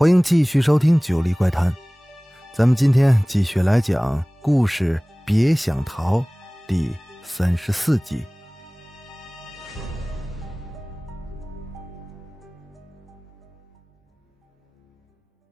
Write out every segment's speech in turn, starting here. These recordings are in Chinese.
欢迎继续收听《九黎怪谈》。咱们今天继续来讲故事《别想逃》第三十四集。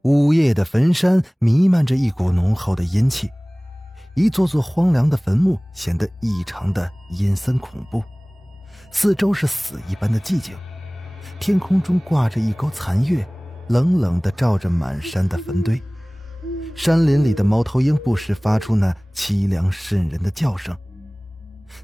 午夜的坟山弥漫着一股浓厚的阴气，一座座荒凉的坟墓显得异常的阴森恐怖，四周是死一般的寂静。天空中挂着一钩残月，冷冷的照着满山的坟堆。山林里的猫头鹰不时发出那凄凉渗人的叫声。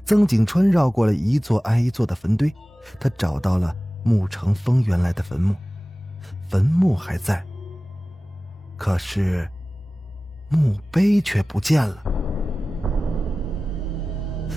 曾景川绕过了一座挨一座的坟堆，他找到了穆成风原来的坟墓，坟墓还在，可是墓碑却不见了，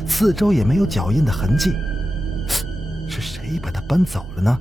四周也没有脚印的痕迹，是谁把它搬走了呢？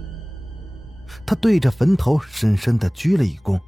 他对着坟头深深的鞠了一躬，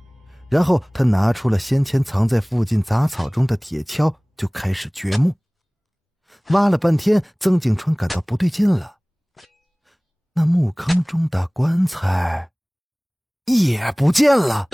然后他拿出了先前藏在附近杂草中的铁锹，就开始掘墓。挖了半天，曾景川感到不对劲了。那墓坑中的棺材也不见了。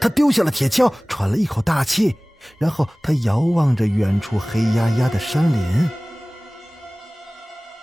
他丢下了铁锹，喘了一口大气，然后他遥望着远处黑压压的山林。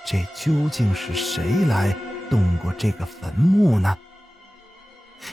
这究竟是谁来动过这个坟墓呢？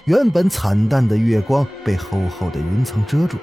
原本惨淡的月光被厚厚的云层遮住，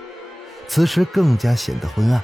此时更加显得昏暗。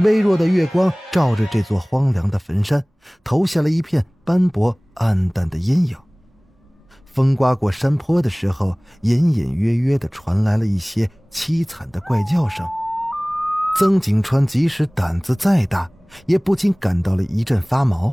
微弱的月光照着这座荒凉的坟山，投下了一片斑驳暗淡的阴影。风刮过山坡的时候，隐隐约约的传来了一些凄惨的怪叫声。曾景川即使胆子再大，也不禁感到了一阵发毛。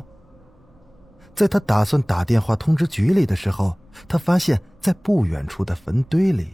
在他打算打电话通知局里的时候，他发现，在不远处的坟堆里，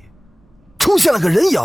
出现了个人影。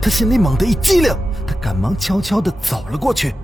他心里猛地一激灵，他赶忙悄悄地走了过去。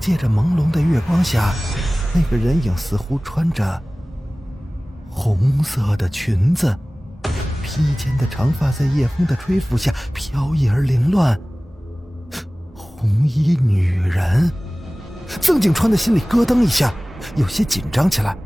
借着朦胧的月光下，那个人影似乎穿着红色的裙子，披肩的长发在夜风的吹拂下飘逸而凌乱。红衣女人，曾景川的心里咯噔一下。有些紧张起来，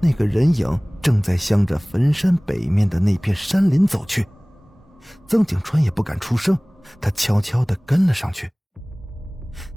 那个人影正在向着坟山北面的那片山林走去。曾景川也不敢出声，他悄悄地跟了上去。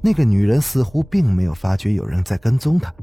那个女人似乎并没有发觉有人在跟踪她，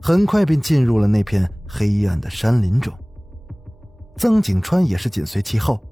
很快便进入了那片黑暗的山林中。曾景川也是紧随其后。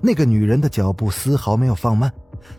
那个女人的脚步丝毫没有放慢，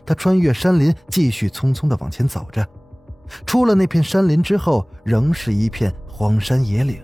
她穿越山林，继续匆匆地往前走着。出了那片山林之后，仍是一片荒山野岭。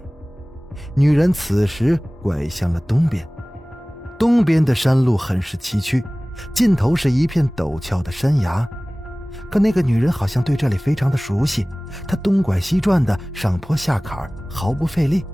女人此时拐向了东边，东边的山路很是崎岖，尽头是一片陡峭的山崖。可那个女人好像对这里非常的熟悉，她东拐西转的上坡下坎毫不费力。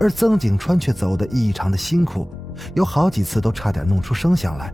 而曾景川却走得异常的辛苦，有好几次都差点弄出声响来。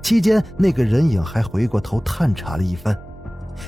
期间，那个人影还回过头探查了一番。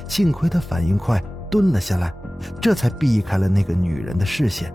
幸亏他反应快，蹲了下来，这才避开了那个女人的视线。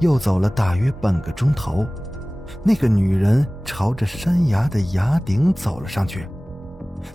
又走了大约半个钟头，那个女人朝着山崖的崖顶走了上去，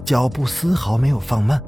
脚步丝毫没有放慢。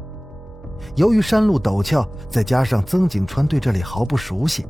由于山路陡峭，再加上曾景川对这里毫不熟悉，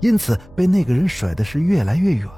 因此被那个人甩的是越来越远。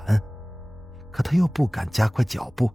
可他又不敢加快脚步，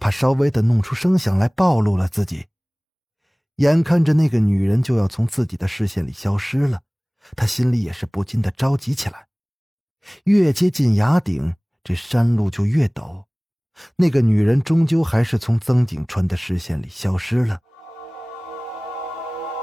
怕稍微的弄出声响来暴露了自己。眼看着那个女人就要从自己的视线里消失了，他心里也是不禁的着急起来。越接近崖顶，这山路就越陡，那个女人终究还是从曾景川的视线里消失了。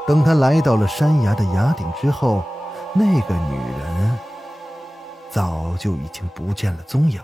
等他来到了山崖的崖顶之后，那个女人早就已经不见了踪影。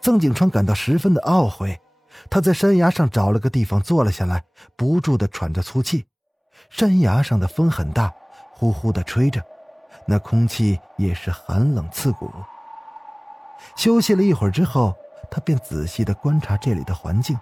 曾景川感到十分的懊悔。他在山崖上找了个地方坐了下来，不住的喘着粗气。山崖上的风很大，呼呼的吹着，那空气也是寒冷刺骨。休息了一会儿之后，他便仔细的观察这里的环境。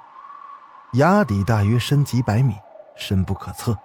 崖底大约深几百米，深不可测。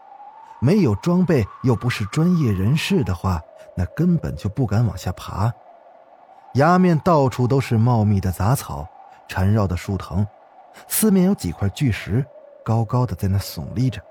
没有装备又不是专业人士的话，那根本就不敢往下爬。崖面到处都是茂密的杂草，缠绕的树藤，四面有几块巨石，高高的在那耸立着。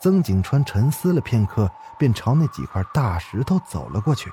曾景川沉思了片刻，便朝那几块大石头走了过去。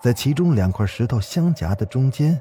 在其中两块石头相夹的中间，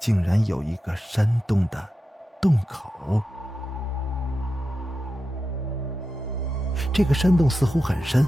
竟然有一个山洞的洞口。这个山洞似乎很深，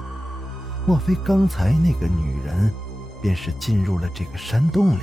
莫非刚才那个女人便是进入了这个山洞里？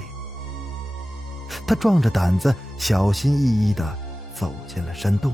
他壮着胆子，小心翼翼地走进了山洞。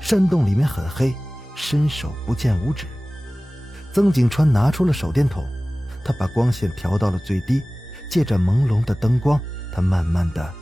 山洞里面很黑，伸手不见五指。曾景川拿出了手电筒，他把光线调到了最低，借着朦胧的灯光，他慢慢的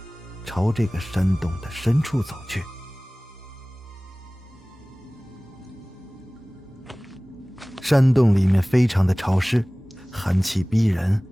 朝这个山洞的深处走去。山洞里面非常的潮湿，寒气逼人。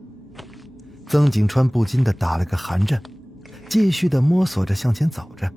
曾景川不禁的打了个寒颤，继续的摸索着向前走着。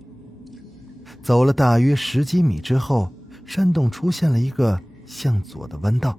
走了大约十几米之后，山洞出现了一个向左的弯道。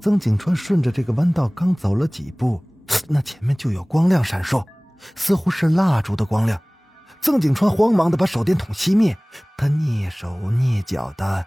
曾景川顺着这个弯道刚走了几步，那前面就有光亮闪烁，似乎是蜡烛的光亮。曾景川慌忙的把手电筒熄灭，他蹑手蹑脚的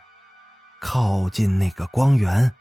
靠近那个光源。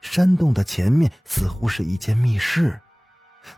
山洞的前面似乎是一间密室，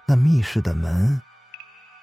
那密室的门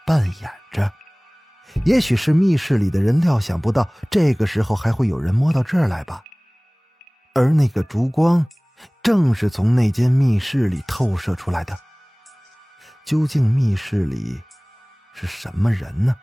半掩着。也许是密室里的人料想不到这个时候还会有人摸到这儿来吧，而那个烛光，正是从那间密室里透射出来的。究竟密室里是什么人呢？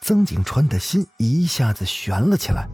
曾景川的心一下子悬了起来，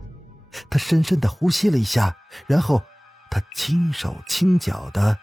他深深的呼吸了一下，然后他轻手轻脚的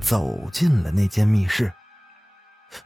走进了那间密室。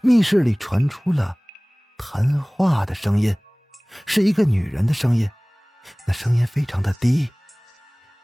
密室里传出了。谈话的声音，是一个女人的声音，那声音非常的低，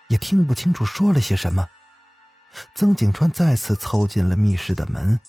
也听不清楚说了些什么。曾景川再次凑近了密室的门，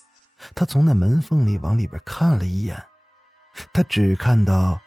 他从那门缝里往里边看了一眼，他只看到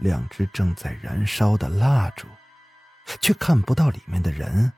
两只正在燃烧的蜡烛，却看不到里面的人。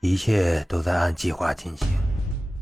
一切都在按计划进行。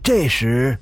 这时，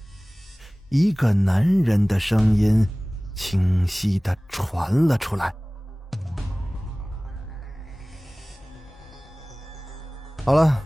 一个男人的声音。清晰的传了出来。好了，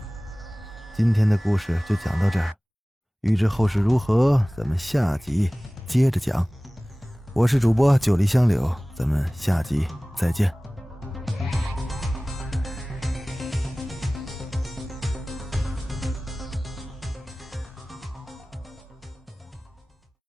今天的故事就讲到这儿，欲知后事如何，咱们下集接着讲。我是主播九黎香柳，咱们下集再见。